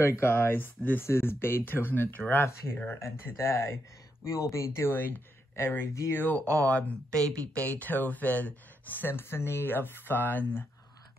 Hey guys, this is Beethoven the Giraffe here, and today we will be doing a review on Baby Beethoven Symphony of Fun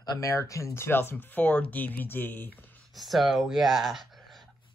American 2004 DVD. So yeah,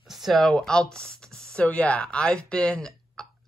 so I'll, so yeah, I've been,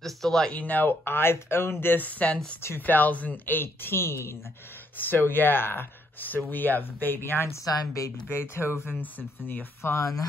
just to let you know, I've owned this since 2018. So yeah, so we have Baby Einstein, Baby Beethoven, Symphony of Fun,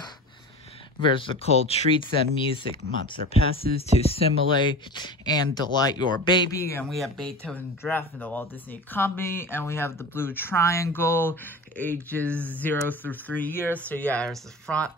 Vertical Treats and Music, Monster Passes to Simulate and Delight Your Baby. And we have Beethoven Draft from the Walt Disney Company. And we have the Blue Triangle, ages 0 through 3 years. So yeah, there's the front,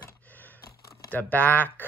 the back,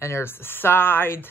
and there's the side.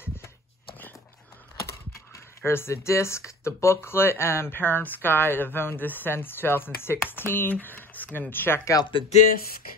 Here's the disc, the booklet, and Parents Guide. I've owned this since 2016. Just gonna check out the disc.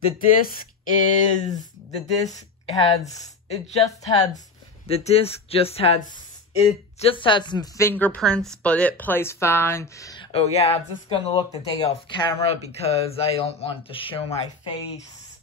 The disc is, the disc has, it just has, the disc just has, it just has some fingerprints, but it plays fine. Oh yeah, I'm just gonna look the day off camera because I don't want to show my face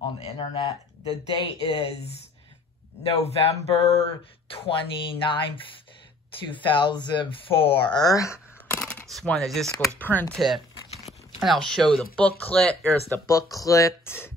on the internet. The date is November 29th, 2004. This one the disc was printed. And I'll show the booklet. Here's the booklet.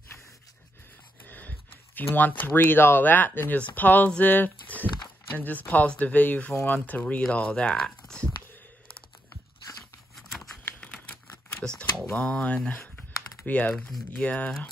If you want to read all that, then just pause it. And just pause the video if you want to read all that. Just hold on. We have, yeah.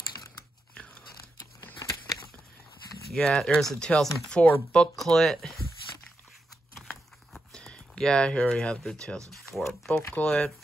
Yeah, there's a 2004 booklet. Yeah, here we have the 2004 booklet.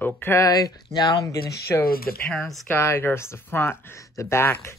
Okay, now I'm going to show the parent's guide. There's the front, the back,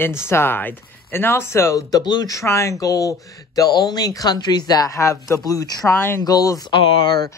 inside. And also, the blue triangle, the only countries that have the blue triangles are,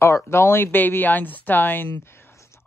are the only Baby Einstein,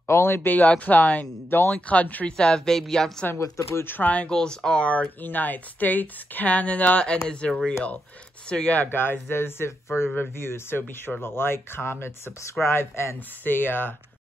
only Baby Einstein, the only countries that have Baby Einstein with the blue triangles are United States, Canada, and Israel. So yeah, guys, that is it for the review. So be sure to like, comment, subscribe, and see ya.